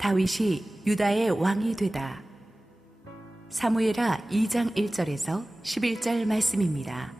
다윗이 유다의 왕이 되다. 사무엘하 2장 1절에서 11절 말씀입니다.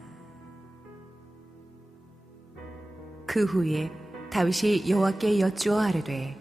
그 후에 다윗이 여호와께 여쭈어 하르되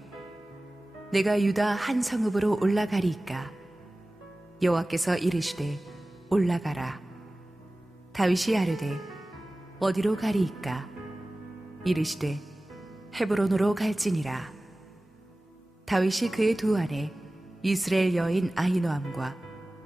내가 유다 한 성읍으로 올라가리이까 여호와께서 이르시되 올라가라 다윗이 아르되 어디로 가리이까 이르시되 헤브론으로 갈지니라 다윗이 그의 두 아내 이스라엘 여인 아히노암과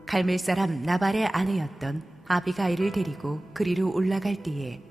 갈멜 사람 나발의 아내였던 아비가일을 데리고 그리로 올라갈 때에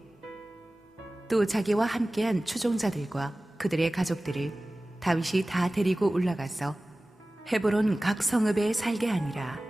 또 자기와 함께한 추종자들과 그들의 가족들을 다윗이 다 데리고 올라가서 헤브론 각 성읍에 살게 하니라.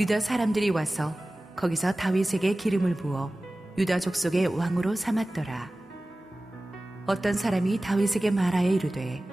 유다 사람들이 와서 거기서 다윗에게 기름을 부어 유다 족속의 왕으로 삼았더라. 어떤 사람이 다윗에게 말하여 이르되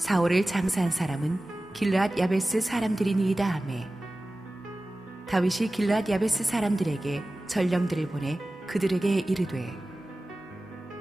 사울을 장사한 사람은 길르앗 야베스 사람들이니이다 하매 다윗이 길르앗 야베스 사람들에게 전령들을 보내 그들에게 이르되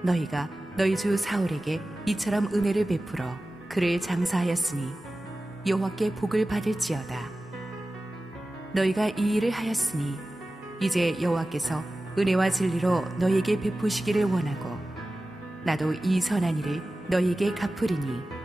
너희가 너희 주 사울에게 이처럼 은혜를 베풀어 그를 장사하였으니 여호와께 복을 받을지어다. 너희가 이 일을 하였으니 이제 여호와께서 은혜와 진리로 너희에게 베푸시기를 원하고 나도 이 선한 일을 너희에게 갚으리니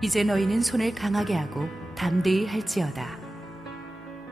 이제 너희는 손을 강하게 하고 담대히 할지어다.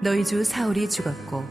너희 주 사울이 죽었고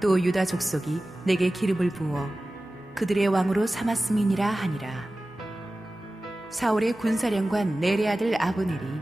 또 유다 족속이 내게 기름을 부어 그들의 왕으로 삼았음이니라 하니라. 사울의 군사령관 네레 아들 아브넬이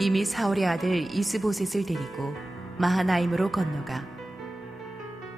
이미 사울의 아들 이스보셋을 데리고 마하나임으로 건너가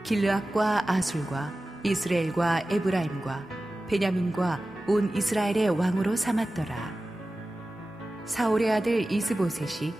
길르앗과 아술과 이스라엘과 에브라임과 베냐민과 온 이스라엘의 왕으로 삼았더라. 사울의 아들 이스보셋이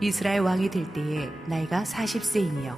이스라엘 왕이 될 때에 나이가 40세이며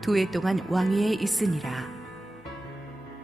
두 해 동안 왕위에 있으니라.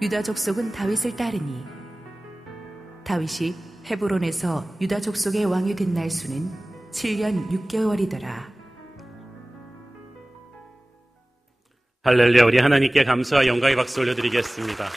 유다 족속은 다윗을 따르니 다윗이 헤브론에서 유다 족속의 왕이 된 날 수는 7년 6개월이더라. 할렐루야 우리 하나님께 감사와 영광의 박수 올려드리겠습니다.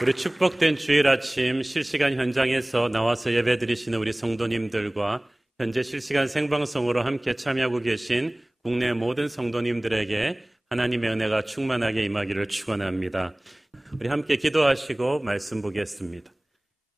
우리 축복된 주일 아침 실시간 현장에서 나와서 예배드리시는 우리 성도님들과 현재 실시간 생방송으로 함께 참여하고 계신 국내 모든 성도님들에게 하나님의 은혜가 충만하게 임하기를 축원합니다. 우리 함께 기도하시고 말씀 보겠습니다.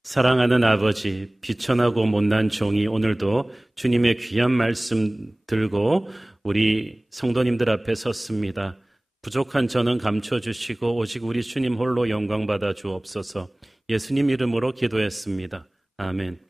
사랑하는 아버지, 비천하고 못난 종이 오늘도 주님의 귀한 말씀 들고 우리 성도님들 앞에 섰습니다. 부족한 저는 감춰주시고 오직 우리 주님 홀로 영광 받아 주옵소서 예수님 이름으로 기도했습니다. 아멘.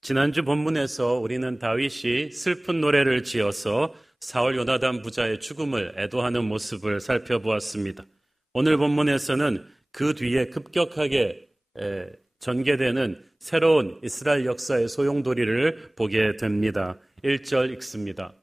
지난주 본문에서 우리는 다윗이 슬픈 노래를 지어서 사울 요나단 부자의 죽음을 애도하는 모습을 살펴보았습니다. 오늘 본문에서는 그 뒤에 급격하게 전개되는 새로운 이스라엘 역사의 소용돌이를 보게 됩니다. 1절 읽습니다.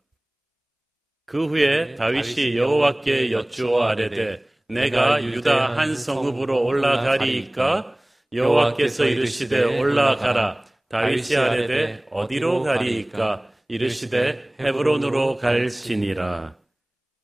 그 후에 다윗이 여호와께 여쭈어 아뢰되 내가 유다 한 성읍으로 올라가리이까 여호와께서 이르시되 올라가라 다윗이 아뢰되 어디로 가리이까 이르시되 헤브론으로 갈지니라.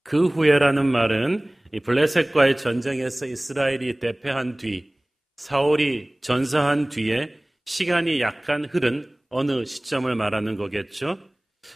그 후에라는 말은 이 블레셋과의 전쟁에서 이스라엘이 대패한 뒤 사울이 전사한 뒤에 시간이 약간 흐른 어느 시점을 말하는 거겠죠.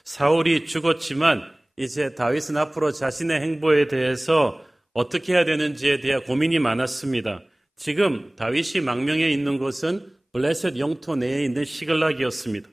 사울이 죽었지만 이제 다윗은 앞으로 자신의 행보에 대해서 어떻게 해야 되는지에 대해 고민이 많았습니다. 지금 다윗이 망명해 있는 곳은 블레셋 영토 내에 있는 시글락이었습니다.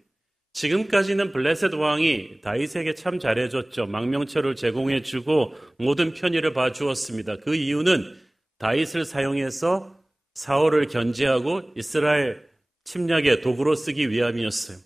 지금까지는 블레셋 왕이 다윗에게 참 잘해줬죠. 망명처를 제공해주고 모든 편의를 봐주었습니다. 그 이유는 다윗을 사용해서 사울을 견제하고 이스라엘 침략의 도구로 쓰기 위함이었어요.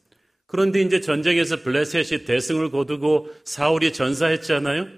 그런데 이제 전쟁에서 블레셋이 대승을 거두고 사울이 전사했잖아요.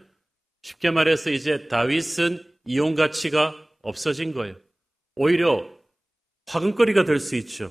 쉽게 말해서 이제 다윗은 이용 가치가 없어진 거예요. 오히려 화근거리가 될 수 있죠.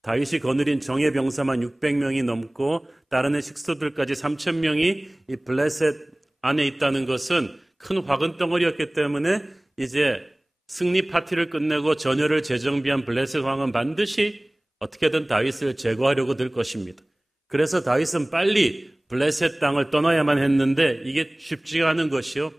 다윗이 거느린 정예 병사만 600명이 넘고 다른 식소들까지 3,000명이 이 블레셋 안에 있다는 것은 큰 화근 덩어리였기 때문에 이제 승리 파티를 끝내고 전열을 재정비한 블레셋 왕은 반드시 어떻게든 다윗을 제거하려고 들 것입니다. 그래서 다윗은 빨리 블레셋 땅을 떠나야만 했는데 이게 쉽지가 않은 것이요.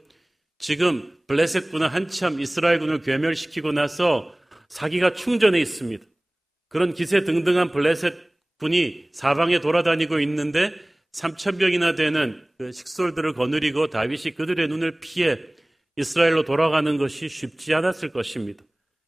지금 블레셋 군은 한참 이스라엘 군을 괴멸시키고 나서 사기가 충전해 있습니다. 그런 기세 등등한 블레셋 분이 사방에 돌아다니고 있는데 3천 명이나 되는 그 식솔들을 거느리고 다윗이 그들의 눈을 피해 이스라엘로 돌아가는 것이 쉽지 않았을 것입니다.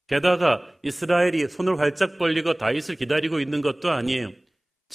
게다가 이스라엘이 손을 활짝 벌리고 다윗을 기다리고 있는 것도 아니에요.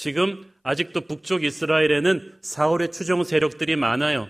지금 아직도 북쪽 이스라엘에는 사울의 추종 세력들이 많아요.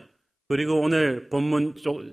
그리고 오늘 본문 쪽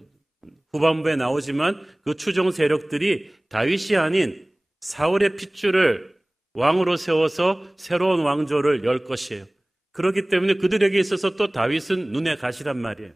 후반부에 나오지만 그 추종 세력들이 다윗이 아닌 사울의 핏줄을 왕으로 세워서 새로운 왕조를 열 것이에요. 그렇기 때문에 그들에게 있어서 또 다윗은 눈에 가시란 말이에요.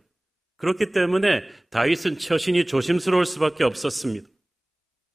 그렇기 때문에 다윗은 처신이 조심스러울 수밖에 없었습니다.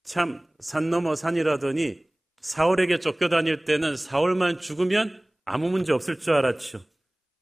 참, 산 넘어 산이라더니 사울에게 쫓겨다닐 때는 사울만 죽으면 아무 문제 없을 줄 알았죠.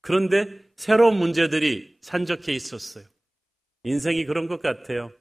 그런데 새로운 문제들이 산적해 있었어요. 인생이 그런 것 같아요.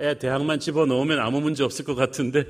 애 대학만 집어넣으면 아무 문제 없을 것 같은데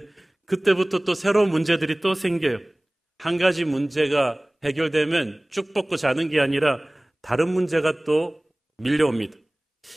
그때부터 또 새로운 문제들이 또 생겨요. 한 가지 문제가 해결되면 쭉 뻗고 자는 게 아니라 다른 문제가 또 밀려옵니다.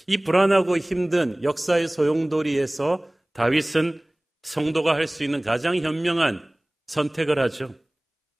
이 불안하고 힘든 역사의 소용돌이에서 다윗은 성도가 할 수 있는 가장 현명한 선택을 하죠.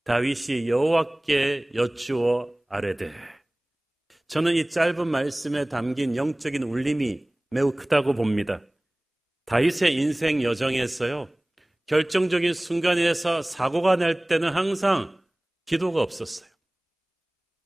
다윗이 여호와께 여쭈어 아뢰되 저는 이 짧은 말씀에 담긴 영적인 울림이 매우 크다고 봅니다. 다윗의 인생 여정에서요. 결정적인 순간에서 사고가 날 때는 항상 기도가 없었어요.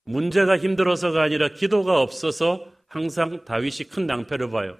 문제가 힘들어서가 아니라 기도가 없어서 항상 다윗이 큰 낭패를 봐요.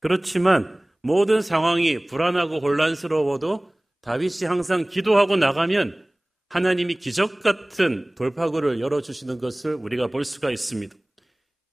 그렇지만 모든 상황이 불안하고 혼란스러워도 다윗이 항상 기도하고 나가면 하나님이 기적 같은 돌파구를 열어주시는 것을 우리가 볼 수가 있습니다.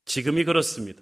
지금이 그렇습니다.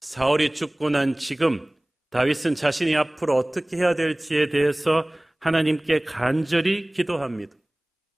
사울이 죽고 난 지금 다윗은 자신이 앞으로 어떻게 해야 될지에 대해서 하나님께 간절히 기도합니다.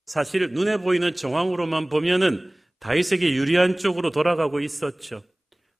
사실 눈에 보이는 정황으로만 보면은 다윗에게 유리한 쪽으로 돌아가고 있었죠.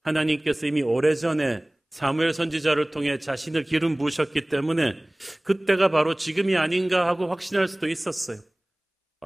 하나님께서 이미 오래전에 사무엘 선지자를 통해 자신을 기름 부으셨기 때문에 그때가 바로 지금이 아닌가 하고 확신할 수도 있었어요.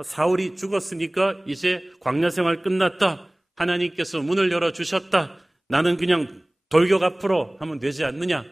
사울이 죽었으니까 이제 광야 생활 끝났다. 하나님께서 문을 열어 주셨다. 나는 그냥 돌격 앞으로 하면 되지 않느냐?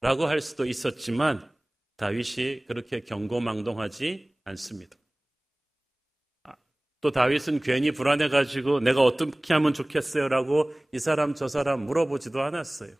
라고 할 수도 있었지만 다윗이 그렇게 경고망동하지 않습니다. 아, 또 다윗은 괜히 불안해가지고 내가 어떻게 하면 좋겠어요? 라고 이 사람 저 사람 물어보지도 않았어요.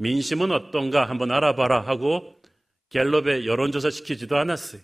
민심은 어떤가 한번 알아봐라 하고 갤럽에 여론조사 시키지도 않았어요.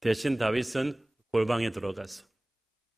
대신 다윗은 골방에 들어가서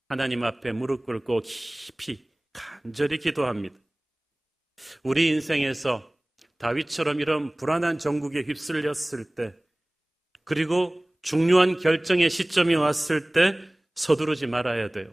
하나님 앞에 무릎 꿇고 깊이 간절히 기도합니다. 우리 인생에서 다윗처럼 이런 불안한 정국에 휩쓸렸을 때, 그리고 중요한 결정의 시점이 왔을 때 서두르지 말아야 돼요.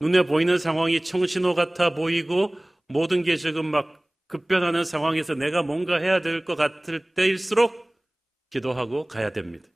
눈에 보이는 상황이 청신호 같아 보이고 모든 게 지금 막 급변하는 상황에서 내가 뭔가 해야 될 것 같을 때일수록 기도하고 가야 됩니다.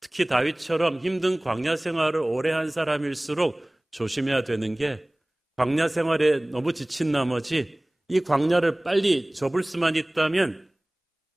특히 다윗처럼 힘든 광야 생활을 오래 한 사람일수록 조심해야 되는 게 광야 생활에 너무 지친 나머지 이 광야를 빨리 접을 수만 있다면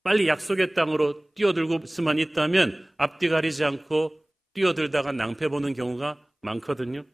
빨리 약속의 땅으로 뛰어들고 수만 있다면 앞뒤 가리지 않고 뛰어들다가 낭패 보는 경우가 많거든요.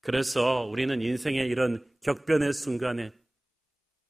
그래서 우리는 인생의 이런 격변의 순간에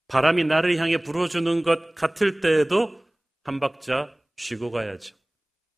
바람이 나를 향해 불어주는 것 같을 때에도 한 박자 쉬고 가야죠.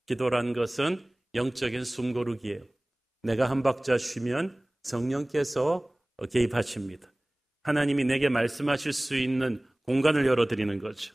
기도란 것은 영적인 숨고르기예요. 내가 한 박자 쉬면 성령께서 개입하십니다. 하나님이 내게 말씀하실 수 있는 공간을 열어드리는 거죠.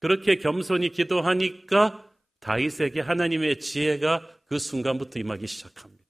그렇게 겸손히 기도하니까 다윗에게 하나님의 지혜가 그 순간부터 임하기 시작합니다.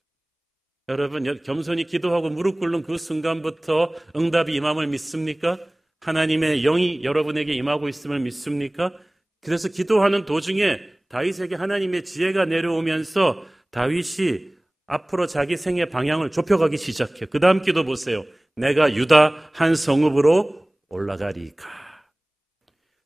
여러분, 겸손히 기도하고 무릎 꿇는 그 순간부터 응답이 임함을 믿습니까? 하나님의 영이 여러분에게 임하고 있음을 믿습니까? 그래서 기도하는 도중에 다윗에게 하나님의 지혜가 내려오면서 다윗이 앞으로 자기 생의 방향을 좁혀가기 시작해요. 그 다음 기도 보세요. 내가 유다 한 성읍으로 올라가리까.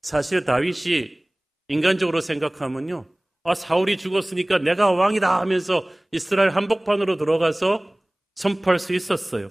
사실 다윗이 인간적으로 생각하면요. 아, 사울이 죽었으니까 내가 왕이다 하면서 이스라엘 한복판으로 들어가서 선포할 수 있었어요.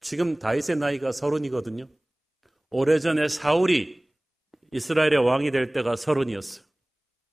지금 다윗의 나이가 서른이거든요. 오래전에 사울이 이스라엘의 왕이 될 때가 서른이었어요.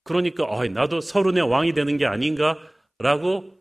그러니까 아, 나도 서른의 왕이 되는 게 아닌가라고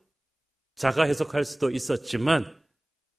자가 해석할 수도 있었지만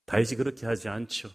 다윗이 그렇게 하지 않죠.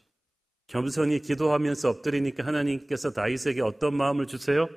겸손히 기도하면서 엎드리니까 하나님께서 다윗에게 어떤 마음을 주세요?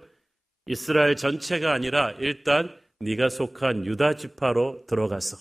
이스라엘 전체가 아니라 일단 네가 속한 유다 지파로 들어가서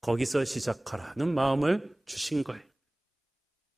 거기서 시작하라는 마음을 주신 거예요.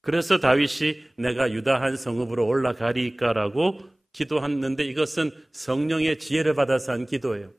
그래서 다윗이 내가 유다 한 성읍으로 올라가리까라고 기도했는데 이것은 성령의 지혜를 받아서 한 기도예요.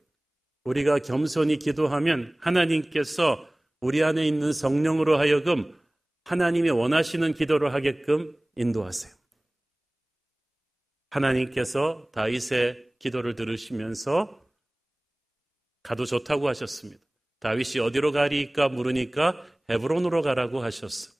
우리가 겸손히 기도하면 하나님께서 우리 안에 있는 성령으로 하여금 하나님이 원하시는 기도를 하게끔 인도하세요. 하나님께서 다윗의 기도를 들으시면서 가도 좋다고 하셨습니다. 다윗이 어디로 가리까 물으니까 헤브론으로 가라고 하셨어.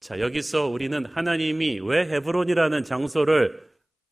자, 여기서 우리는 하나님이 왜 헤브론이라는 장소를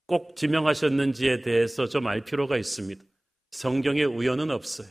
꼭 지명하셨는지에 대해서 좀 알 필요가 있습니다. 성경에 우연은 없어요.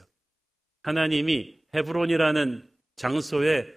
하나님이 헤브론이라는 장소에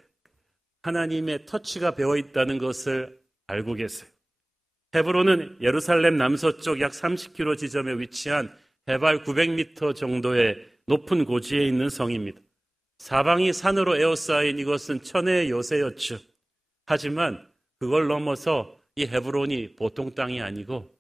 하나님의 터치가 배어 있다는 것을 알고 계세요. 헤브론은 예루살렘 남서쪽 약 30km 지점에 위치한 해발 900m 정도의 높은 고지에 있는 성입니다. 사방이 산으로 에워싸인 이것은 천혜의 요새였죠. 하지만 그걸 넘어서 이 헤브론이 보통 땅이 아니고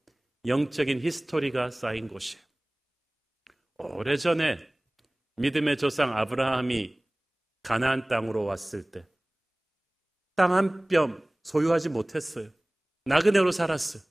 영적인 히스토리가 쌓인 곳이에요. 오래전에 믿음의 조상 아브라함이 가나안 땅으로 왔을 때 땅 한 뼘 소유하지 못했어요. 나그네로 살았어요.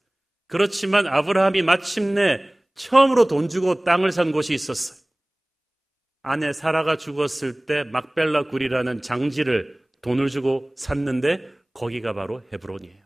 그렇지만 아브라함이 마침내 처음으로 돈 주고 땅을 산 곳이 있었어요. 아내 사라가 죽었을 때 막벨라 굴이라는 장지를 돈을 주고 샀는데 거기가 바로 헤브론이에요.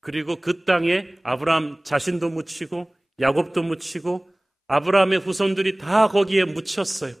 그리고 그 땅에 아브라함 자신도 묻히고 야곱도 묻히고 아브라함의 후손들이 다 거기에 묻혔어요.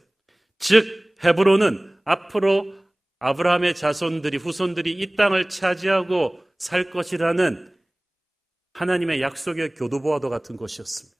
즉 헤브론은 앞으로 아브라함의 자손들이 후손들이 이 땅을 차지하고 살 것이라는 하나님의 약속의 교도보와도 같은 것이었습니다.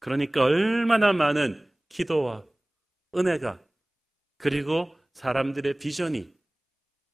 그러니까 얼마나 많은 기도와 은혜가 그리고 사람들의 비전이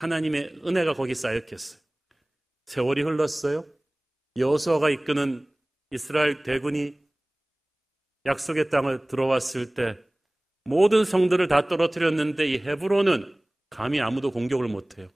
하나님의 은혜가 거기 쌓였겠어요. 세월이 흘렀어요. 여호수아가 이끄는 이스라엘 대군이 약속의 땅을 들어왔을 때 모든 성들을 다 떨어뜨렸는데 이 헤브론은 감히 아무도 공격을 못해요.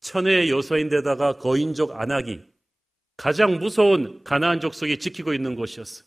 천혜의 요소인데다가 거인족 안악이 가장 무서운 가나안 족속이 지키고 있는 곳이었어요.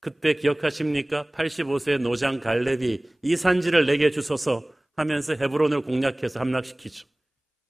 그때 기억하십니까? 85세 노장 갈렙이 이 산지를 내게 주소서 하면서 헤브론을 공략해서 함락시키죠.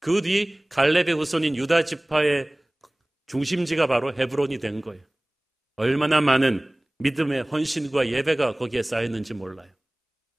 그 뒤 갈렙의 후손인 유다 지파의 중심지가 바로 헤브론이 된 거예요. 얼마나 많은 믿음의 헌신과 예배가 거기에 쌓였는지 몰라요.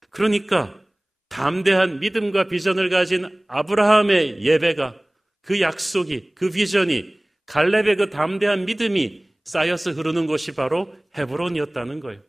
그러니까 담대한 믿음과 비전을 가진 아브라함의 예배가 그 약속이 그 비전이 갈렙의 그 담대한 믿음이 쌓여서 흐르는 곳이 바로 헤브론이었다는 거예요.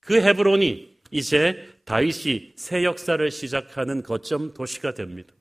그 헤브론이 이제 다윗이 새 역사를 시작하는 거점 도시가 됩니다.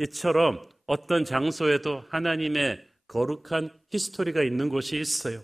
이처럼 어떤 장소에도 하나님의 거룩한 히스토리가 있는 곳이 있어요.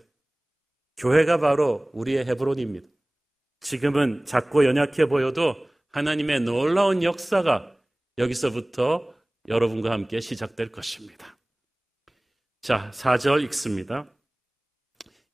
교회가 바로 우리의 헤브론입니다. 지금은 작고 연약해 보여도 하나님의 놀라운 역사가 여기서부터 여러분과 함께 시작될 것입니다. 자, 4절 읽습니다.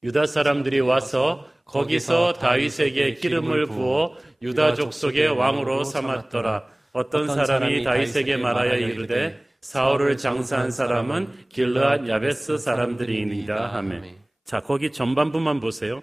유다 사람들이 와서 거기서 다윗에게 기름을 부어 유다 족속의 왕으로 삼았더라. 어떤 사람이 다윗에게 말하여 이르되 사울을 장사한 사람은 길르앗 야베스 사람들이니라 하매. 자, 거기 전반부만 보세요.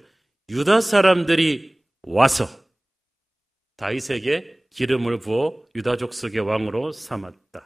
유다 사람들이 와서 다윗에게 기름을 부어 유다 족 속의 왕으로 삼았다.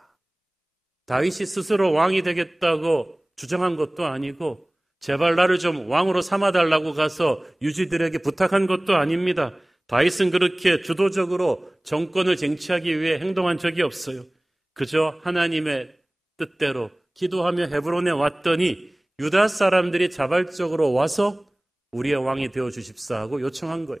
다윗이 스스로 왕이 되겠다고 주장한 것도 아니고 제발 나를 좀 왕으로 삼아달라고 가서 유지들에게 부탁한 것도 아닙니다. 다윗은 그렇게 주도적으로 정권을 쟁취하기 위해 행동한 적이 없어요. 그저 하나님의 뜻대로 기도하며 헤브론에 왔더니 유다 사람들이 자발적으로 와서 우리의 왕이 되어 주십사 하고 요청한 거예요.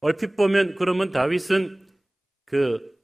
얼핏 보면 그러면 다윗은 그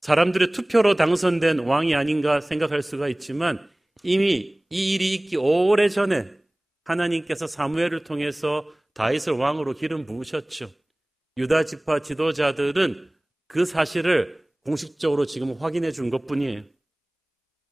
사람들의 투표로 당선된 왕이 아닌가 생각할 수가 있지만 이미 이 일이 있기 오래 전에 하나님께서 사무엘을 통해서 다윗을 왕으로 기름 부으셨죠. 유다 지파 지도자들은 그 사실을 공식적으로 지금 확인해 준 것뿐이에요.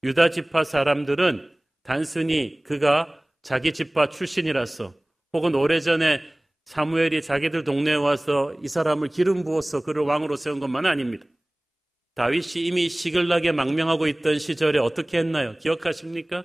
유다 지파 사람들은 단순히 그가 자기 지파 출신이라서 혹은 오래전에 사무엘이 자기들 동네에 와서 이 사람을 기름 부어서 그를 왕으로 세운 것만 아닙니다. 다윗이 이미 시글나게 망명하고 있던 시절에 어떻게 했나요? 기억하십니까?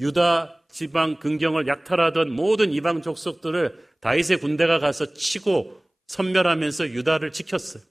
유다 지방 근경을 약탈하던 모든 이방 족속들을 다윗의 군대가 가서 치고 선멸하면서 유다를 지켰어요.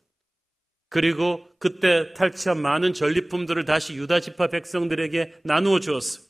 그리고 그때 탈취한 많은 전리품들을 다시 유다 지파 백성들에게 나누어 주었어요.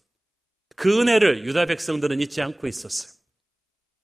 그 은혜를 유다 백성들은 잊지 않고 있었어요.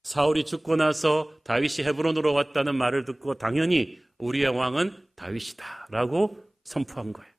사울이 죽고 나서 다윗이 헤브론으로 왔다는 말을 듣고 당연히 우리의 왕은 다윗이다라고 선포한 거예요.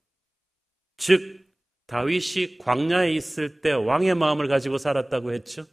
즉 다윗이 광야에 있을 때 왕의 마음을 가지고 살았다고 했죠.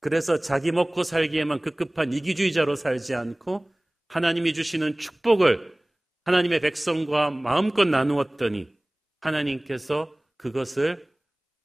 그래서 자기 먹고 살기에만 급급한 이기주의자로 살지 않고 하나님이 주시는 축복을 하나님의 백성과 마음껏 나누었더니 하나님께서 그것을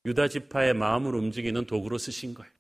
유다 지파의 마음을 움직이는 도구로 쓰신 거예요.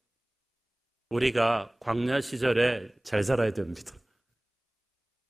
우리가 광야 시절에 잘 살아야 됩니다.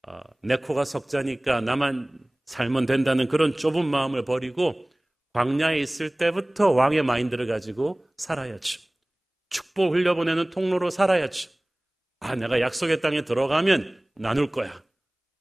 아, 내 코가 석자니까 나만 살면 된다는 그런 좁은 마음을 버리고 광야에 있을 때부터 왕의 마인드를 가지고 살아야죠. 축복 흘려보내는 통로로 살아야죠. 아, 내가 약속의 땅에 들어가면 나눌 거야.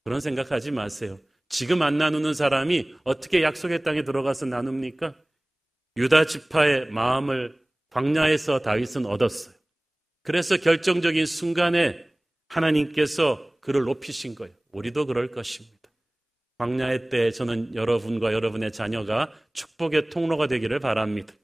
그런 생각하지 마세요. 지금 안 나누는 사람이 어떻게 약속의 땅에 들어가서 나눕니까? 유다 지파의 마음을 광야에서 다윗은 얻었어요. 그래서 결정적인 순간에 하나님께서 그를 높이신 거예요. 우리도 그럴 것입니다. 광야의 때 저는 여러분과 여러분의 자녀가 축복의 통로가 되기를 바랍니다.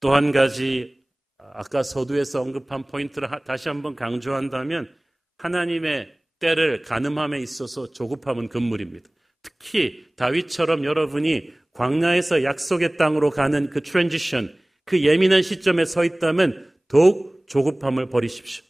또 한 가지 아까 서두에서 언급한 포인트를 다시 한번 강조한다면 하나님의 때를 가늠함에 있어서 조급함은 금물입니다. 특히 다윗처럼 여러분이 광야에서 약속의 땅으로 가는 그 transition, 그 예민한 시점에 서 있다면 더욱 조급함을 버리십시오.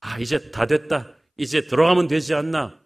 아, 이제 다 됐다. 이제 들어가면 되지 않나?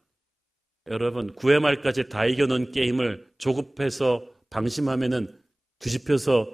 여러분, 9회 말까지 다 이겨놓은 게임을 조급해서 방심하면은 뒤집혀서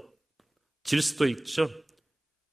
질 수도 있죠.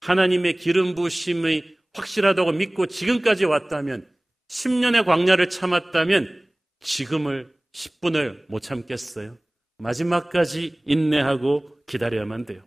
하나님의 기름 부심이 확실하다고 믿고 지금까지 왔다면 10년의 광야를 참았다면 지금을 10분을 못 참겠어요. 마지막까지 인내하고 기다려야만 돼요.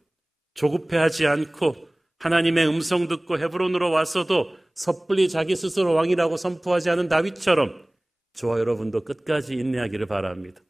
조급해하지 않고 하나님의 음성 듣고 헤브론으로 왔어도 섣불리 자기 스스로 왕이라고 선포하지 않은 다윗처럼 저와 여러분도 끝까지 인내하기를 바랍니다.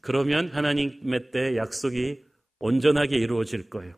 그러면 하나님의 때 약속이 온전하게 이루어질 거예요.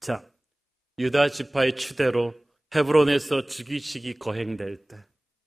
자, 유다 지파의 추대로 헤브론에서 즉위식이 거행될 때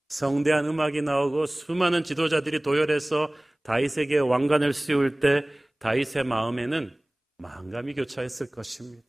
성대한 음악이 나오고 수많은 지도자들이 도열해서 다윗에게 왕관을 씌울 때 다윗의 마음에는 마음감이 교차했을 것입니다.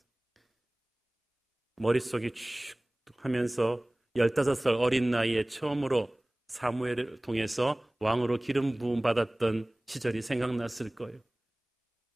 머릿속이 쭉 하면서 15살 어린 나이에 처음으로 사무엘을 통해서 왕으로 기름 부음 받았던 시절이 생각났을 거예요.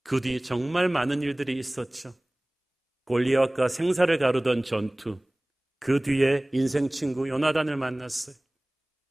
그 뒤 정말 많은 일들이 있었죠. 골리앗과 생사를 가르던 전투, 그 뒤에 인생 친구 요나단을 만났어요.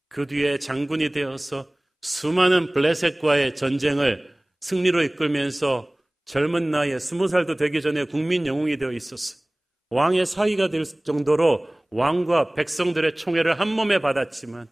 그 뒤에 장군이 되어서 수많은 블레셋과의 전쟁을 승리로 이끌면서 젊은 나이에 스무 살도 되기 전에 국민 영웅이 되어 있었어요. 왕의 사위가 될 정도로 왕과 백성들의 총애를 한 몸에 받았지만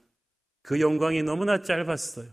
그 영광이 너무나 짧았어요.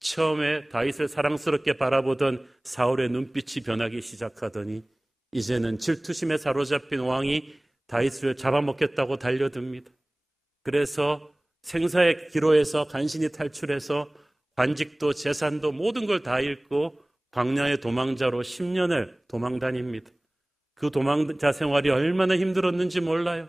처음에 다윗을 사랑스럽게 바라보던 사울의 눈빛이 변하기 시작하더니 이제는 질투심에 사로잡힌 왕이 다윗을 잡아먹겠다고 달려듭니다. 그래서 생사의 기로에서 간신히 탈출해서 관직도 재산도 모든 걸 다 잃고 광야의 도망자로 10년을 도망 다닙니다. 그 도망자 생활이 얼마나 힘들었는지 몰라요.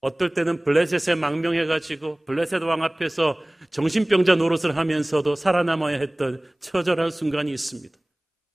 어떨 때는 블레셋에 망명해가지고 블레셋 왕 앞에서 정신병자 노릇을 하면서도 살아남아야 했던 처절한 순간이 있습니다.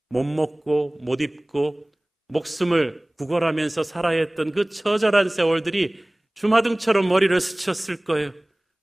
못 먹고 못 입고 목숨을 구걸하면서 살아야 했던 그 처절한 세월들이 주마등처럼 머리를 스쳤을 거예요.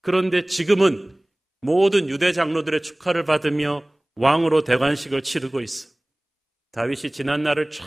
그런데 지금은 모든 유대 장로들의 축하를 받으며 왕으로 대관식을 치르고 있어. 다윗이 지난 날을 쫙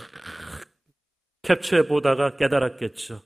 캡처해 보다가 깨달았겠죠.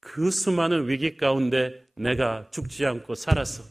그 수많은 위기 가운데 내가 죽지 않고 살아서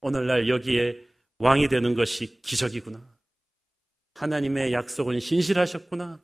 오늘날 여기에 왕이 되는 것이 기적이구나. 하나님의 약속은 신실하셨구나.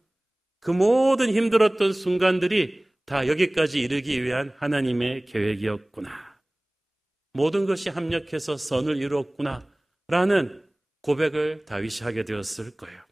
그 모든 힘들었던 순간들이 다 여기까지 이르기 위한 하나님의 계획이었구나. 모든 것이 합력해서 선을 이루었구나. 라는 고백을 다윗이 하게 되었을 거예요.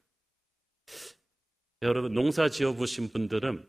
여러분, 농사 지어 보신 분들은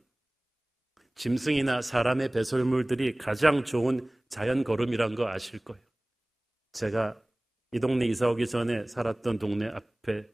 짐승이나 사람의 배설물들이 가장 좋은 자연 걸음이란 거 아실 거예요. 제가 이 동네 이사 오기 전에 살았던 동네 앞에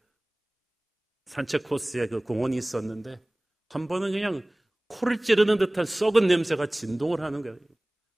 산책 코스에 그 공원이 있었는데 한 번은 그냥 코를 찌르는 듯한 썩은 냄새가 진동을 하는 거예요.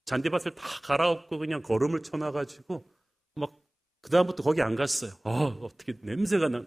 잔디밭을 다 갈아엎고 그냥 걸음을 쳐놔가지고 막 그다음부터 거기 안 갔어요. 어, 어떻게 냄새가 나.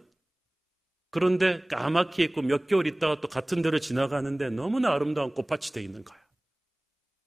그런데 까맣게 있고 몇 개월 있다가 또 같은 데를 지나가는데 너무나 아름다운 꽃밭이 돼 있는 거예요.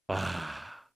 아,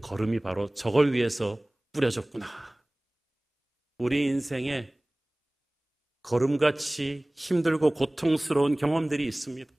걸음이 바로 저걸 위해서 뿌려졌구나. 우리 인생에 걸음같이 힘들고 고통스러운 경험들이 있습니다.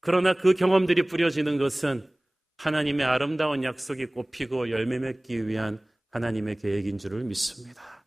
그러나 그 경험들이 뿌려지는 것은 하나님의 아름다운 약속이 꽃피고 열매 맺기 위한 하나님의 계획인 줄을 믿습니다.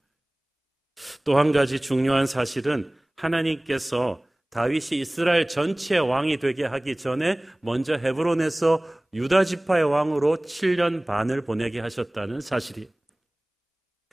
또 한 가지 중요한 사실은 하나님께서 다윗이 이스라엘 전체의 왕이 되게 하기 전에 먼저 헤브론에서 유다 지파의 왕으로 7년 반을 보내게 하셨다는 사실이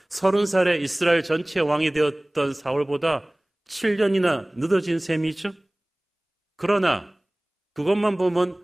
서른 살에 이스라엘 전체의 왕이 되었던 사울보다 7년이나 늦어진 셈이죠. 그러나 그것만 보면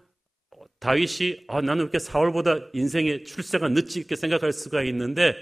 다윗이 아, 나는 이렇게 사울보다 인생의 출세가 늦지 이렇게 생각할 수가 있는데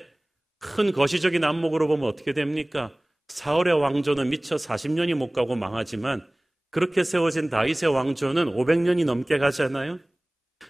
큰 거시적인 안목으로 보면 어떻게 됩니까? 사울의 왕조는 미처 40년이 못 가고 망하지만 그렇게 세워진 다윗의 왕조는 500년이 넘게 가잖아요.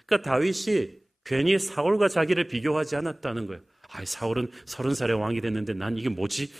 그러니까 다윗이 괜히 사울과 자기를 비교하지 않았다는 거예요. 아, 사울은 30살에 왕이 됐는데 난 이게 뭐지?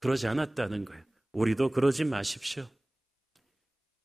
그러지 않았다는 거예요. 우리도 그러지 마십시오.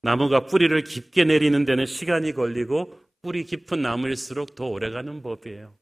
나무가 뿌리를 깊게 내리는 데는 시간이 걸리고 뿌리 깊은 나무일수록 더 오래가는 법이에요.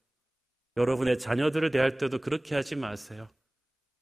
여러분의 자녀들을 대할 때도 그렇게 하지 마세요.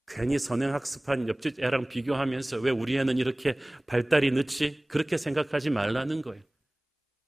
괜히 선행학습한 옆집 애랑 비교하면서 왜 우리 애는 이렇게 발달이 늦지? 그렇게 생각하지 말라는 거예요.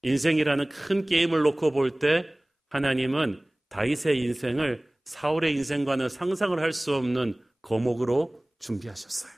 인생이라는 큰 게임을 놓고 볼 때 하나님은 다윗의 인생을 사울의 인생과는 상상을 할 수 없는 거목으로 준비하셨어요.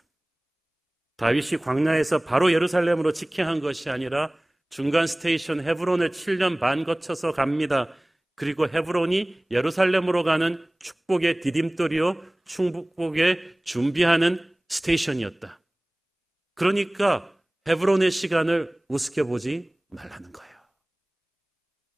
다윗이 광야에서 바로 예루살렘으로 직행한 것이 아니라 중간 station 헤브론을 7년 반 거쳐서 갑니다. 그리고 헤브론이 예루살렘으로 가는 축복의 디딤돌이요, 축복의 준비하는 station이었다. 그러니까 헤브론의 시간을 우습게 보지 말라는 거예요.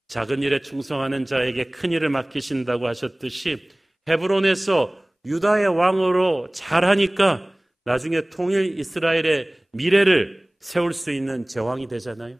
작은 일에 충성하는 자에게 큰 일을 맡기신다고 하셨듯이 헤브론에서 유다의 왕으로 잘하니까 나중에 통일 이스라엘의 미래를 세울 수 있는 제왕이 되잖아요.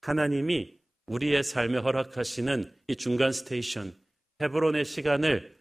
하나님이 우리의 삶에 허락하시는 이 중간 스테이션, 헤브론의 시간을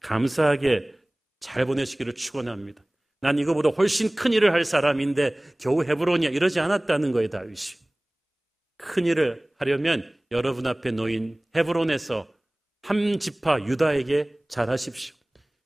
감사하게 잘 보내시기를 축원합니다. 난 이거보다 훨씬 큰 일을 할 사람인데 겨우 헤브론이야 이러지 않았다는 거예요, 다윗이. 큰 일을 하려면 여러분 앞에 놓인 헤브론에서 한 지파 유다에게 잘하십시오.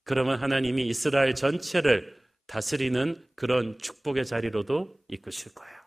그러면 하나님이 이스라엘 전체를 다스리는 그런 축복의 자리로도 이끄실 거예요.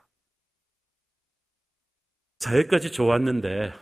자, 여기까지 좋았는데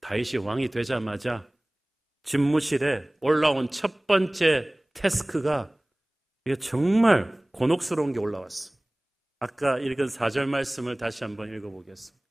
다윗이 왕이 되자마자 집무실에 올라온 첫 번째 태스크가 이게 정말 곤혹스러운 게 올라왔어. 아까 읽은 4절 말씀을 다시 한번 읽어보겠습니다.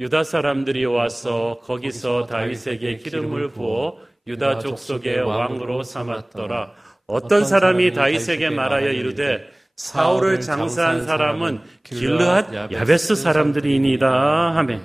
유다 사람들이 와서 거기서 다윗에게 기름을 부어 유다 족속의 왕으로 삼았더라. 어떤 사람이 다윗에게 말하여 이르되 사울을 장사한 사람은 길르앗 야베스 사람들이니다 하매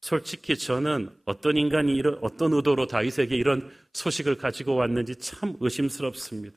솔직히 저는 어떤 인간이 이런 어떤 의도로 다윗에게 이런 소식을 가지고 왔는지 참 의심스럽습니다.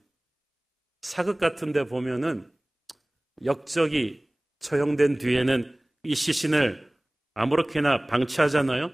사극 같은데 보면은 역적이 처형된 뒤에는 이 시신을 아무렇게나 방치하잖아요.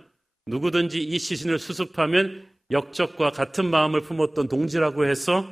누구든지 이 시신을 수습하면 역적과 같은 마음을 품었던 동지라고 해서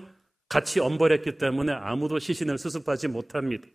같이 엄벌했기 때문에 아무도 시신을 수습하지 못합니다.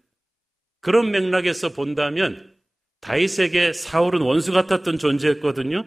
그런 맥락에서 본다면 다윗에게 사울은 원수 같았던 존재였거든요.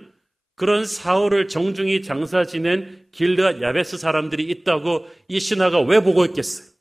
그런 사울을 정중히 장사 지낸 길르앗 야베스 사람들이 있다고 이 신하가 왜 보고 있겠어요?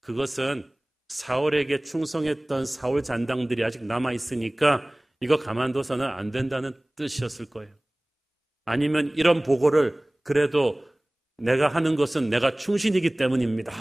그것은 사울에게 충성했던 사울 잔당들이 아직 남아 있으니까 이거 가만둬서는 안 된다는 뜻이었을 거예요. 아니면 이런 보고를 그래도 내가 하는 것은 내가 충신이기 때문입니다.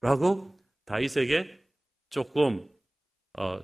라고 다윗에게 조금 어,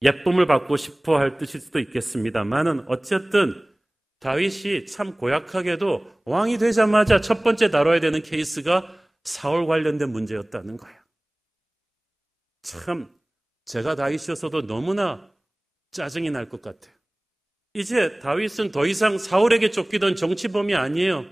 예쁨을 받고 싶어 할 뜻일 수도 있겠습니다만은 어쨌든 다윗이 참 고약하게도 왕이 되자마자 첫 번째 다뤄야 되는 케이스가 사울 관련된 문제였다는 거예요. 참 제가 다윗이었어도 너무나 짜증이 날 것 같아요. 이제 다윗은 더 이상 사울에게 쫓기던 정치범이 아니에요.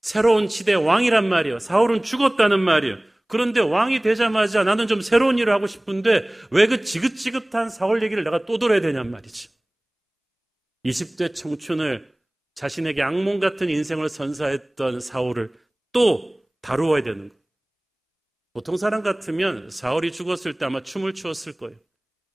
새로운 시대 왕이란 말이에요. 사울은 죽었다는 말이에요. 그런데 왕이 되자마자 나는 좀 새로운 일을 하고 싶은데 왜 그 지긋지긋한 사울 얘기를 내가 또 들어야 되냔 말이지. 20대 청춘을 자신에게 악몽 같은 인생을 선사했던 사울을 또 다루어야 되는 거예요. 보통 사람 같으면 사울이 죽었을 때 아마 춤을 추었을 거예요.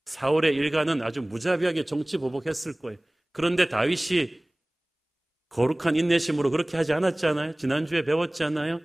사울의 일가는 아주 무자비하게 정치 보복했을 거예요. 그런데 다윗이 거룩한 인내심으로 그렇게 하지 않았잖아요. 지난주에 배웠잖아요.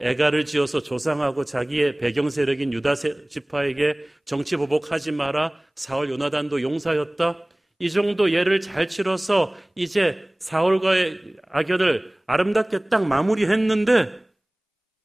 애가를 지어서 조상하고 자기의 배경 세력인 유다 지파에게 정치 보복하지 마라. 사울 요나단도 용사였다. 이 정도 예를 잘 치러서 이제 사울과의 악연을 아름답게 딱 마무리했는데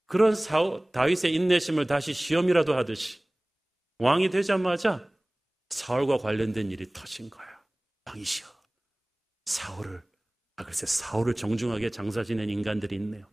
그런 사울, 다윗의 인내심을 다시 시험이라도 하듯이 왕이 되자마자 사울과 관련된 일이 터진 거야. 왕이시여. 사울을, 아, 글쎄, 사울을 정중하게 장사 지낸 인간들이 있네요.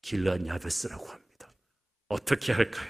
길란 야베스라고 합니다. 어떻게 할까요?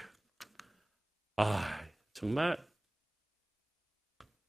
아, 정말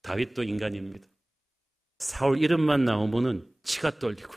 다윗도 인간입니다. 사울 이름만 나오면은 치가 떨리고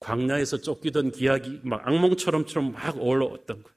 광야에서 쫓기던 기약이 막 악몽처럼처럼 막 올라왔던 거예요.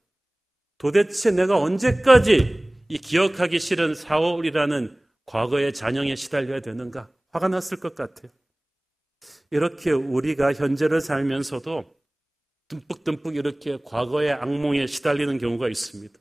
도대체 내가 언제까지 이 기억하기 싫은 사울이라는 과거의 잔영에 시달려야 되는가? 화가 났을 것 같아요. 이렇게 우리가 현재를 살면서도 듬뿍듬뿍 이렇게 과거의 악몽에 시달리는 경우가 있습니다.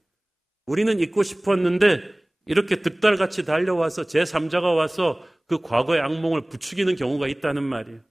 우리는 잊고 싶었는데 이렇게 득달같이 달려와서 제3자가 와서 그 과거의 악몽을 부추기는 경우가 있다는 말이에요.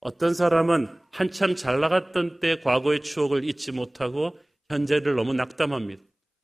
어떤 사람은 한참 잘 나갔던 때 과거의 추억을 잊지 못하고 현재를 너무 낙담합니다.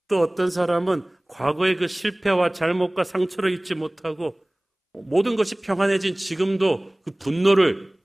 또 어떤 사람은 과거의 그 실패와 잘못과 상처를 잊지 못하고 모든 것이 평안해진 지금도 그 분노를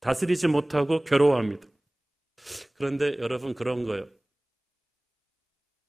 다스리지 못하고 괴로워합니다. 그런데 여러분 그런 거예요.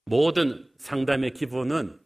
모든 상담의 기본은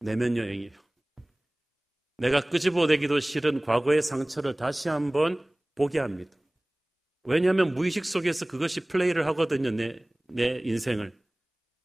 내면 여행이에요. 내가 끄집어내기도 싫은 과거의 상처를 다시 한번 보게 합니다. 왜냐하면 무의식 속에서 그것이 플레이를 하거든요. 내, 내 인생을.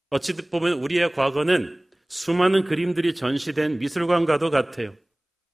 어찌됐 보면 우리의 과거는 수많은 그림들이 전시된 미술관과도 같아요.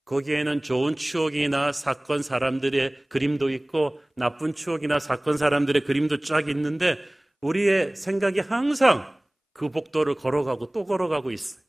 거기에는 좋은 추억이나 사건 사람들의 그림도 있고 나쁜 추억이나 사건 사람들의 그림도 쫙 있는데 우리의 생각이 항상 그 복도를 걸어가고 또 걸어가고 있어요.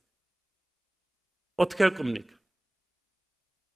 어떻게 할 겁니까?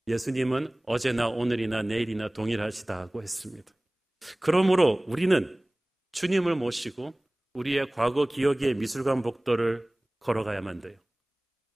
예수님은 어제나 오늘이나 내일이나 동일하시다고 했습니다. 그러므로 우리는 주님을 모시고 우리의 과거 기억의 미술관 복도를 걸어가야만 돼요.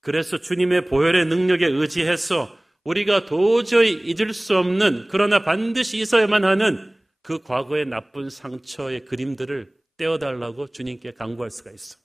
그래서 주님의 보혈의 능력에 의지해서 우리가 도저히 잊을 수 없는 그러나 반드시 있어야만 하는 그 과거의 나쁜 상처의 그림들을 떼어달라고 주님께 강구할 수가 있어.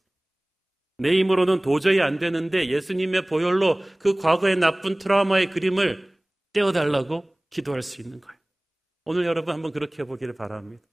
내 힘으로는 도저히 안 되는데 예수님의 보혈로 그 과거의 나쁜 트라우마의 그림을 떼어달라고 기도할 수 있는 거예요. 오늘 여러분 한번 그렇게 해보기를 바랍니다.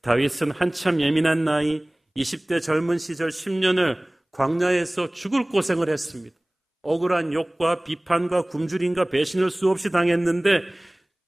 다윗은 한참 예민한 나이 20대 젊은 시절 10년을 광야에서 죽을 고생을 했습니다. 억울한 욕과 비판과 굶주림과 배신을 수없이 당했는데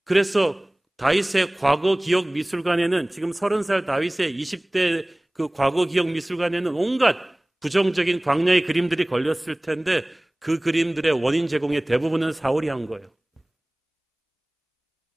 그래서 다윗의 과거 기억 미술관에는 지금 30살 다윗의 20대 그 과거 기억 미술관에는 온갖 부정적인 광야의 그림들이 걸렸을 텐데 그 그림들의 원인 제공의 대부분은 사울이 한 거예요.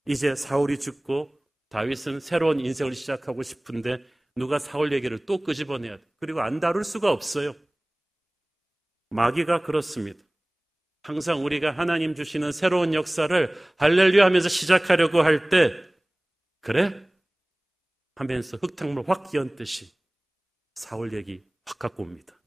이제 사울이 죽고 다윗은 새로운 인생을 시작하고 싶은데 누가 사울 얘기를 또 끄집어내야 돼. 그리고 안 다룰 수가 없어요. 마귀가 그렇습니다. 항상 우리가 하나님 주시는 새로운 역사를 할렐루야 하면서 시작하려고 할 때, 그래? 하면서 흙탕물 확 끼얹듯이 사울 얘기 확 갖고 옵니다.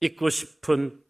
잊고 싶은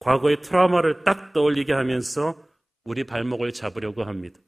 과거의 트라우마를 딱 떠올리게 하면서 우리 발목을 잡으려고 합니다.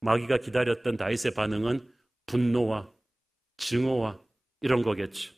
마귀가 기다렸던 다윗의 반응은 분노와 증오와 이런 거겠죠.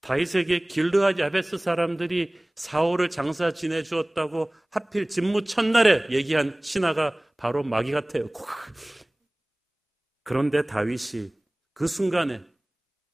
다윗에게 길르앗 야베스 사람들이 사울을 장사 지내 주었다고 하필 진무 첫날에 얘기한 신하가 바로 마귀 같아요. 그런데 다윗이 그 순간에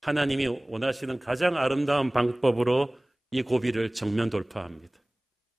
하나님이 원하시는 가장 아름다운 방법으로 이 고비를 정면 돌파합니다.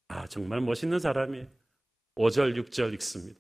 아, 정말 멋있는 사람이에요. 5절, 6절 읽습니다.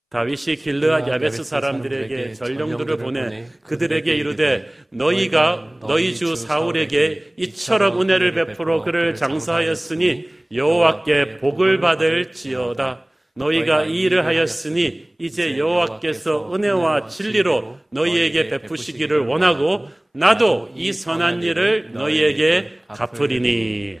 다윗이 길르앗 야베스 사람들에게 전령들을 보내 그들에게 이르되 너희가 너희 주 사울에게 이처럼 은혜를 베풀어 그를 장사하였으니 여호와께 복을 받을지어다. 너희가 이 일을 하였으니 이제 여호와께서 은혜와 진리로 너희에게 베푸시기를 원하고 나도 이 선한 일을 너희에게 갚으리니.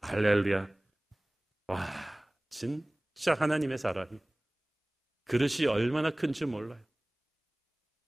할렐루야. 와 진짜 하나님의 사람이 그릇이 얼마나 큰지 몰라요.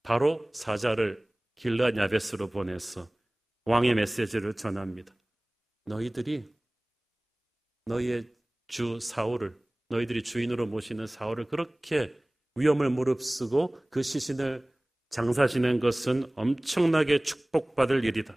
바로 사자를 길라 야베스로 보내서 왕의 메시지를 전합니다. 너희들이 너희의 주 사울을 너희들이 주인으로 모시는 사울을 그렇게 위험을 무릅쓰고 그 시신을 장사 지낸 것은 엄청나게 축복받을 일이다.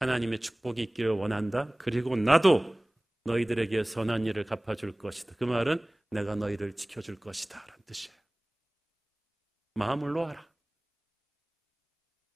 하나님의 축복이 있기를 원한다. 그리고 나도 너희들에게 선한 일을 갚아줄 것이다. 그 말은 내가 너희를 지켜줄 것이다. 뜻이에요. 마음을 놓아라.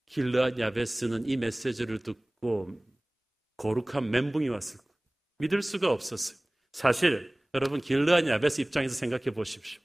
길르앗 야베스는 이 메시지를 듣고 거룩한 멘붕이 왔을 거예요. 믿을 수가 없었어요. 사실 여러분 길르앗 야베스 입장에서 생각해 보십시오.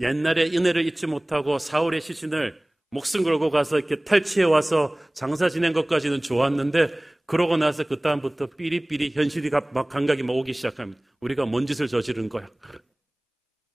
옛날에 은혜를 잊지 못하고 사울의 시신을 목숨 걸고 가서 이렇게 탈취해 와서 장사 지낸 것까지는 좋았는데 그러고 나서 그 다음부터 삐리삐리 현실이 막 감각이 막 오기 시작합니다. 우리가 뭔 짓을 저지른 거야.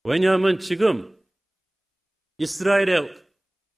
왜냐하면 지금 이스라엘의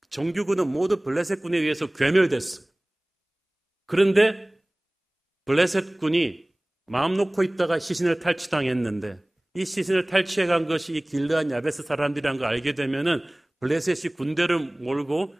정규군은 모두 블레셋 군에 의해서 괴멸됐어. 그런데 블레셋 군이 마음 놓고 있다가 시신을 탈취당했는데 이 시신을 탈취해 간 것이 이 길르한 야베스 사람들이라는 걸 알게 되면은 블레셋이 군대를 몰고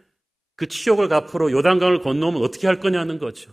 그 치욕을 갚으러 요단강을 건너면 어떻게 할 거냐는 거죠.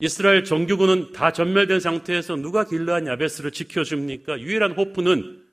이스라엘 정규군은 다 전멸된 상태에서 누가 길르한 야베스를 지켜줍니까? 유일한 호프는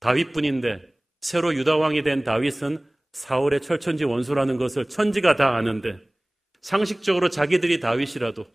다윗뿐인데 새로 유다 왕이 된 다윗은 사울의 철천지 원수라는 것을 천지가 다 아는데 상식적으로 자기들이 다윗이라도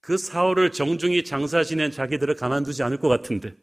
그 사울을 정중히 장사 지낸 자기들을 가만두지 않을 것 같은데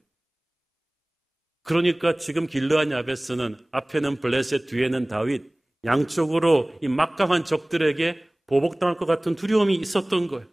그러니까 지금 길르한 야베스는 앞에는 블레셋 뒤에는 다윗 양쪽으로 이 막강한 적들에게 보복당할 것 같은 두려움이 있었던 거예요.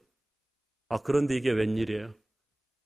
아 그런데 이게 웬일이에요?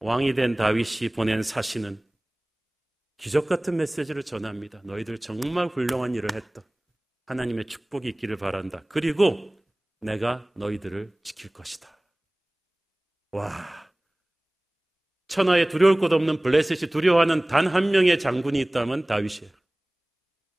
왕이 된 다윗이 보낸 사신은 기적 같은 메시지를 전합니다. 너희들 정말 훌륭한 일을 했다. 하나님의 축복이 있기를 바란다. 그리고 내가 너희들을 지킬 것이다. 와. 천하에 두려울 것 없는 블레셋이 두려워하는 단 한 명의 장군이 있다면 다윗이에요.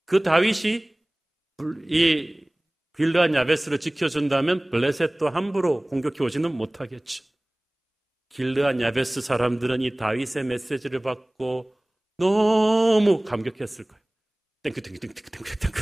그 다윗이 이 길르앗 야베스를 지켜준다면 블레셋도 함부로 공격해 오지는 못하겠죠. 길르앗 야베스 사람들은 이 다윗의 메시지를 받고 너무 감격했을 거예요. 땡큐, 땡큐, 땡큐, 땡큐, 땡큐.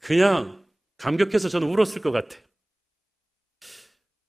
그냥 감격해서 저는 울었을 것 같아요.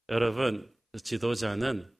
여러분, 지도자는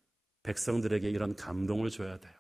백성들에게 이런 감동을 줘야 돼요.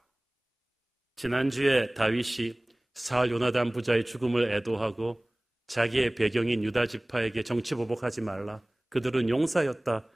지난주에 다윗이 사울 요나단 부자의 죽음을 애도하고 자기의 배경인 유다 지파에게 정치 보복하지 말라. 그들은 용사였다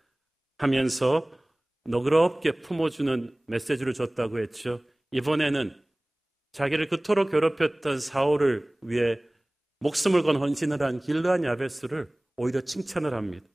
하면서 너그럽게 품어주는 메시지를 줬다고 했죠. 이번에는 자기를 그토록 괴롭혔던 사울을 위해 목숨을 건 헌신을 한 길르한 야베스를 오히려 칭찬을 합니다.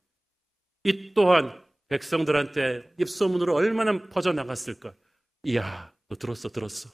이 또한 백성들한테 입소문으로 얼마나 퍼져나갔을까. 이야, 너 들었어, 들었어.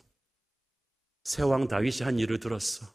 세왕 다윗이 한 일을 들었어.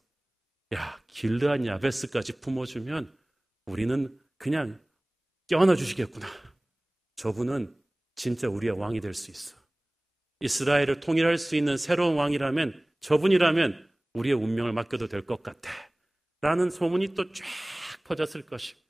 야, 길르한 야베스까지 품어주면 우리는 그냥 껴안아 주시겠구나. 저분은 진짜 우리의 왕이 될 수 있어. 이스라엘을 통일할 수 있는 새로운 왕이라면 저분이라면 우리의 운명을 맡겨도 될 것 같아. 라는 소문이 또 쫙 퍼졌을 것입니다.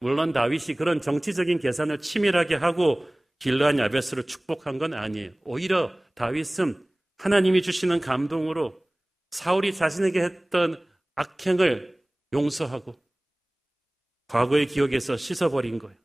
물론 다윗이 그런 정치적인 계산을 치밀하게 하고 길르한 야베스를 축복한 건 아니에요. 오히려 다윗은 하나님이 주시는 감동으로 사울이 자신에게 했던 악행을 용서하고 과거의 기억에서 씻어버린 거예요.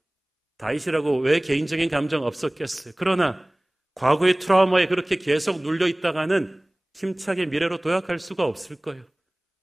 다윗이라고 왜 개인적인 감정 없었겠어요? 그러나 과거의 트라우마에 그렇게 계속 눌려 있다가는 힘차게 미래로 도약할 수가 없을 거예요.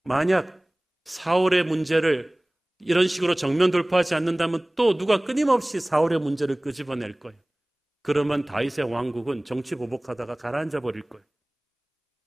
만약 사울의 문제를 이런 식으로 정면 돌파하지 않는다면 또 누가 끊임없이 사울의 문제를 끄집어낼 거예요. 그러면 다윗의 왕국은 정치 보복하다가 가라앉아 버릴 거예요.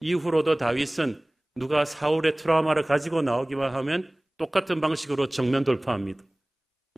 이후로도 다윗은 누가 사울의 트라우마를 가지고 나오기만 하면 똑같은 방식으로 정면 돌파합니다.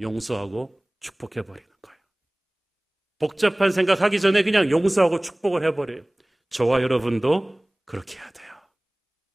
용서하고 축복해 버리는 거예요. 복잡한 생각하기 전에 그냥 용서하고 축복을 해 버려요. 저와 여러분도 그렇게 해야 돼요.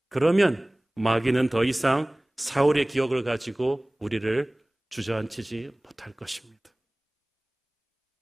그러면 마귀는 더 이상 사울의 기억을 가지고 우리를 주저앉히지 못할 것입니다.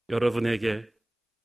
여러분에게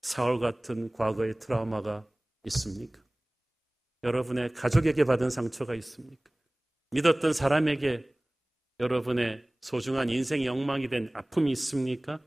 사울 같은 과거의 트라우마가 있습니까? 여러분의 가족에게 받은 상처가 있습니까? 믿었던 사람에게 여러분의 소중한 인생의 영망이 된 아픔이 있습니까?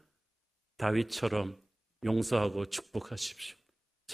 다윗처럼 용서하고 축복하십시오.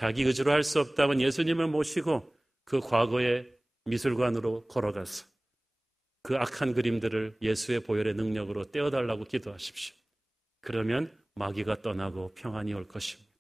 자기 의지로 할 수 없다면 예수님을 모시고 그 과거의 미술관으로 걸어가서 그 악한 그림들을 예수의 보혈의 능력으로 떼어달라고 기도하십시오. 그러면 마귀가 떠나고 평안이 올 것입니다.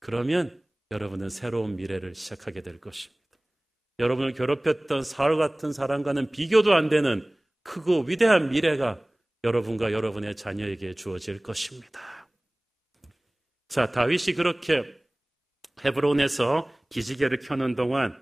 그러면 여러분은 새로운 미래를 시작하게 될 것입니다. 여러분을 괴롭혔던 사울 같은 사람과는 비교도 안 되는 크고 위대한 미래가 여러분과 여러분의 자녀에게 주어질 것입니다. 자, 다윗이 그렇게 헤브론에서 기지개를 켜는 동안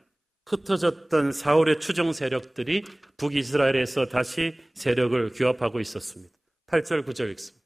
흩어졌던 사울의 추종 세력들이 북이스라엘에서 다시 세력을 규합하고 있었습니다. 8절 9절 읽습니다.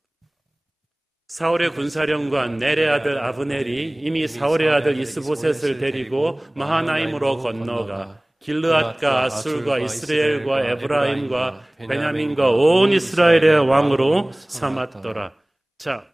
사울의 군사령관 네레 아들 아브넬이 이미 사울의 아들 이스보셋을 데리고 마하나임으로 건너가 길르앗과 아술과 이스라엘과 에브라임과 베냐민과 온 이스라엘의 왕으로 삼았더라. 자,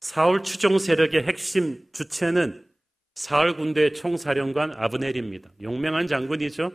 사울 추종 세력의 핵심 주체는 사울 군대의 총사령관 아브넬입니다. 용맹한 장군이죠.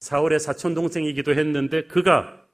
사울의 사촌 동생이기도 했는데 그가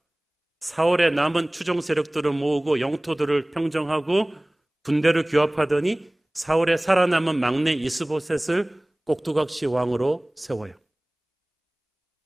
사울의 남은 추종 세력들을 모으고 영토들을 평정하고 군대를 규합하더니 사울의 살아남은 막내 이스보셋을 꼭두각시 왕으로 세워요.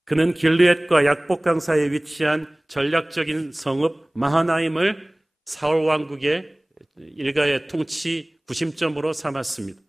그는 길르엣과 약복강 사이에 위치한 전략적인 성읍 마하나임을 사울 왕국의 일가의 통치 구심점으로 삼았습니다.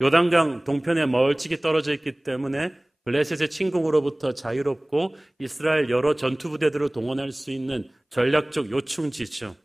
요단강 동편에 멀찍이 떨어져 있기 때문에 블레셋의 침공으로부터 자유롭고 이스라엘 여러 전투 부대들을 동원할 수 있는 전략적 요충지죠.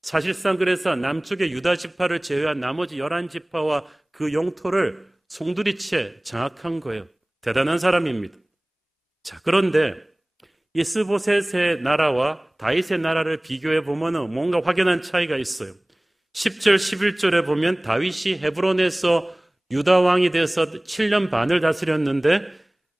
사실상 그래서 남쪽의 유다 지파를 제외한 나머지 열한 지파와 그 영토를 송두리째 장악한 거예요. 대단한 사람입니다. 자, 그런데 이스보셋의 나라와 다윗의 나라를 비교해 보면 뭔가 확연한 차이가 있어요. 10절, 11절에 보면 다윗이 헤브론에서 유다 왕이 돼서 7년 반을 다스렸는데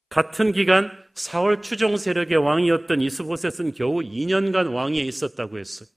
같은 기간 사월 추종 세력의 왕이었던 이스보셋은 겨우 2년간 왕위에 있었다고 했어요.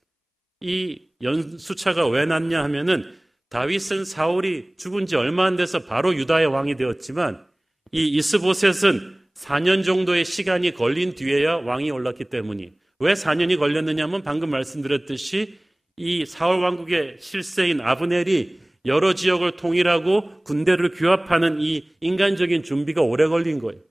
이 연수차가 왜 났냐 하면은 다윗은 사울이 죽은 지 얼마 안 돼서 바로 유다의 왕이 되었지만 이 이스보셋은 4년 정도의 시간이 걸린 뒤에야 왕이 올랐기 때문이. 왜 4년이 걸렸느냐면 방금 말씀드렸듯이 이 사울 왕국의 실세인 아브넬이 여러 지역을 통일하고 군대를 규합하는 이 인간적인 준비가 오래 걸린 거예요.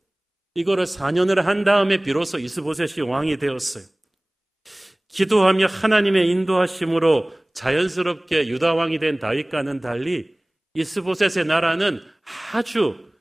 이거를 4년을 한 다음에 비로소 이스보셋이 왕이 되었어요. 기도하며 하나님의 인도하심으로 자연스럽게 유다 왕이 된 다윗과는 달리 이스보셋의 나라는 아주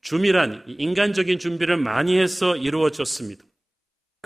주밀한 인간적인 준비를 많이 해서 이루어졌습니다.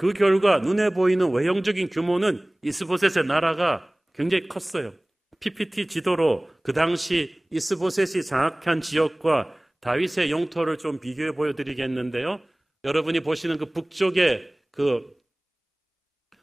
그 결과 눈에 보이는 외형적인 규모는 이스보셋의 나라가 굉장히 컸어요. PPT 지도로 그 당시 이스보셋이 장악한 지역과 다윗의 영토를 좀 비교해 보여드리겠는데요. 여러분이 보시는 그 북쪽의 그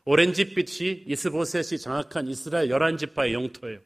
오렌지빛이 이스보셋이 장악한 이스라엘 열한 지파의 영토예요.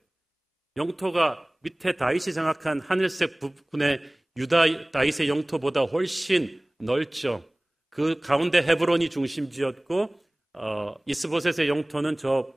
영토가 밑에 다윗이 장악한 하늘색 부분의 유다 다윗의 영토보다 훨씬 넓죠. 그 가운데 헤브론이 중심지였고 어, 이스보셋의 영토는 저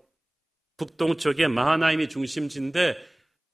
북동쪽에 마하나임이 중심지인데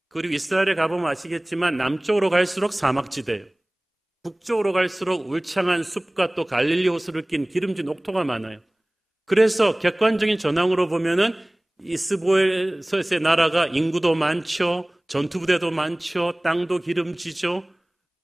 그리고 이스라엘에 가보면 아시겠지만 남쪽으로 갈수록 사막지대예요. 북쪽으로 갈수록 울창한 숲과 또 갈릴리 호수를 낀 기름진 옥토가 많아요. 그래서 객관적인 전황으로 보면은 이스보엘의 나라가 인구도 많죠. 전투부대도 많죠. 땅도 기름지죠.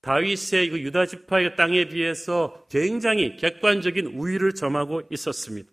다윗의 그 유다 지파의 땅에 비해서 굉장히 객관적인 우위를 점하고 있었습니다.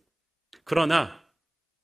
그러나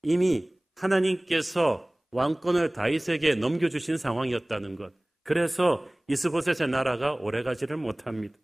이미 하나님께서 왕권을 다윗에게 넘겨주신 상황이었다는 것. 그래서 이스보셋의 나라가 오래가지를 못합니다.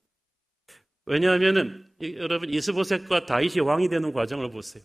왜냐하면은 여러분 이스보셋과 다윗이 왕이 되는 과정을 보세요.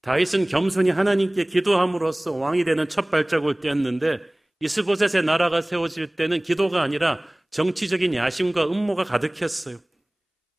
다윗은 겸손히 하나님께 기도함으로써 왕이 되는 첫 발자국을 떼었는데 이스보셋의 나라가 세워질 때는 기도가 아니라 정치적인 야심과 음모가 가득했어요.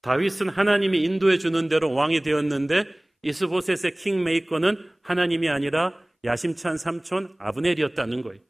다윗은 하나님이 인도해 주는 대로 왕이 되었는데 이스보셋의 킹메이커는 하나님이 아니라 야심찬 삼촌 아브넬이었다는 거예요.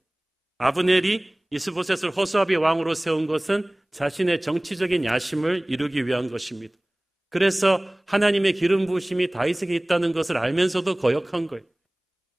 아브넬이 이스보셋을 허수아비 왕으로 세운 것은 자신의 정치적인 야심을 이루기 위한 것입니다. 그래서 하나님의 기름 부심이 다윗에게 있다는 것을 알면서도 거역한 거예요.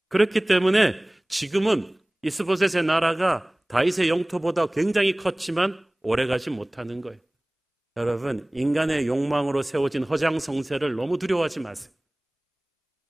그렇기 때문에 지금은 이스보셋의 나라가 다윗의 영토보다 굉장히 컸지만 오래가지 못하는 거예요. 여러분, 인간의 욕망으로 세워진 허장성세를 너무 두려워하지 마세요.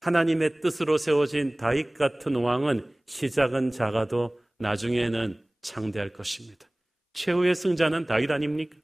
하나님의 뜻으로 세워진 다윗 같은 왕은 시작은 작아도 나중에는 창대할 것입니다. 최후의 승자는 다윗 아닙니까?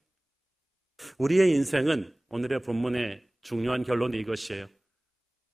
우리의 인생은 오늘의 본문의 중요한 결론이 이것이에요.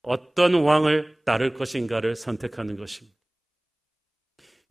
어떤 왕을 따를 것인가를 선택하는 것입니다.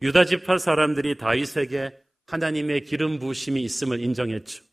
유다 지파 사람들이 다윗에게 하나님의 기름 부으심이 있음을 인정했죠.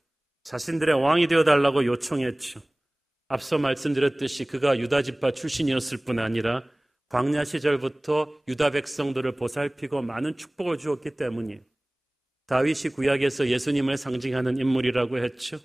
자신들의 왕이 되어 달라고 요청했죠. 앞서 말씀드렸듯이 그가 유다 지파 출신이었을 뿐 아니라 광야 시절부터 유다 백성들을 보살피고 많은 축복을 주었기 때문이에요. 다윗이 구약에서 예수님을 상징하는 인물이라고 했죠.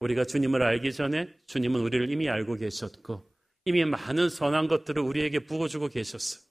우리가 주님을 알기 전에 주님은 우리를 이미 알고 계셨고 이미 많은 선한 것들을 우리에게 부어주고 계셨어요.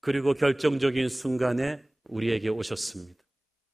그리고 결정적인 순간에 우리에게 오셨습니다.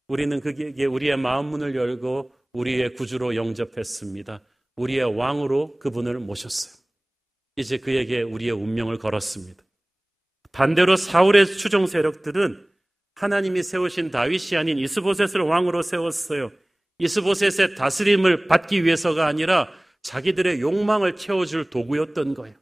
우리는 그에게 우리의 마음 문을 열고 우리의 구주로 영접했습니다. 우리의 왕으로 그분을 모셨어요. 이제 그에게 우리의 운명을 걸었습니다. 반대로 사울의 추종 세력들은 하나님이 세우신 다윗이 아닌 이스보셋을 왕으로 세웠어요. 이스보셋의 다스림을 받기 위해서가 아니라 자기들의 욕망을 채워줄 도구였던 거예요.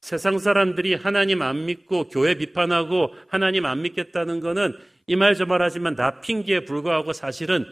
세상 사람들이 하나님 안 믿고 교회 비판하고 하나님 안 믿겠다는 것은 이 말 저 말 하지만 나 핑계에 불과하고 사실은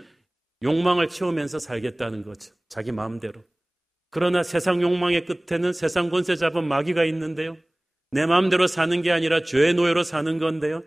욕망을 채우면서 살겠다는 거죠. 자기 마음대로. 그러나 세상 욕망의 끝에는 세상 권세 잡은 마귀가 있는데요. 내 마음대로 사는 게 아니라 죄의 노예로 사는 건데요.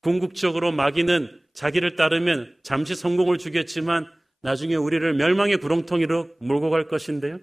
궁극적으로 마귀는 자기를 따르면 잠시 성공을 주겠지만 나중에 우리를 멸망의 구렁텅이로 몰고 갈 것인데요.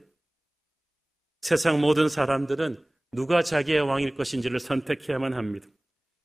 세상 모든 사람들은 누가 자기의 왕일 것인지를 선택해야만 합니다.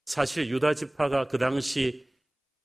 사실 유다 지파가 그 당시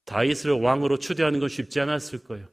다윗을 왕으로 추대하는 건 쉽지 않았을 거예요.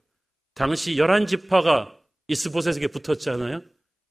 당시 열한 지파가 이스보셋에게 붙었잖아요.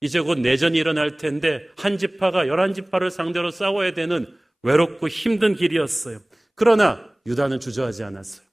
이제 곧 내전이 일어날 텐데 한 지파가 열한 지파를 상대로 싸워야 되는 외롭고 힘든 길이었어요. 그러나 유다는 주저하지 않았어요.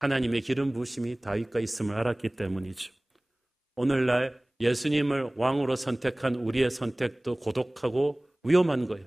하나님의 기름 부심이 다윗과 있음을 알았기 때문이죠. 오늘날 예수님을 왕으로 선택한 우리의 선택도 고독하고 위험한 거예요.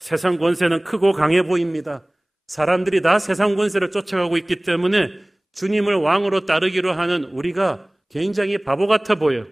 세상 권세는 크고 강해 보입니다. 사람들이 다 세상 권세를 쫓아가고 있기 때문에 주님을 왕으로 따르기로 하는 우리가 굉장히 바보 같아 보여요.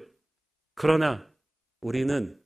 그러나 우리는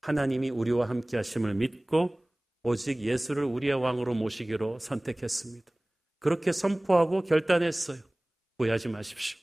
하나님이 우리와 함께 하심을 믿고 오직 예수를 우리의 왕으로 모시기로 선택했습니다. 그렇게 선포하고 결단했어요. 후회하지 마십시오.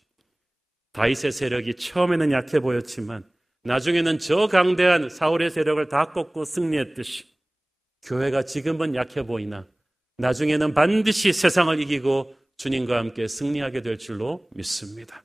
다윗의 세력이 처음에는 약해 보였지만 나중에는 저 강대한 사울의 세력을 다 꺾고 승리했듯이 교회가 지금은 약해 보이나 나중에는 반드시 세상을 이기고 주님과 함께 승리하게 될 줄로 믿습니다.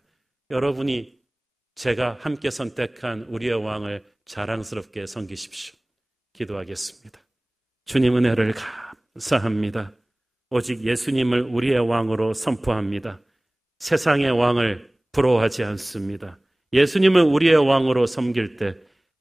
여러분이 제가 함께 선택한 우리의 왕을 자랑스럽게 섬기십시오. 기도하겠습니다. 주님 은혜를 감사합니다. 오직 예수님을 우리의 왕으로 선포합니다. 세상의 왕을 부러워하지 않습니다. 예수님을 우리의 왕으로 섬길 때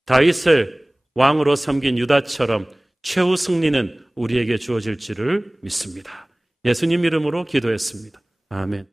다윗을 왕으로 섬긴 유다처럼 최후 승리는 우리에게 주어질지를 믿습니다. 예수님 이름으로 기도했습니다. 아멘.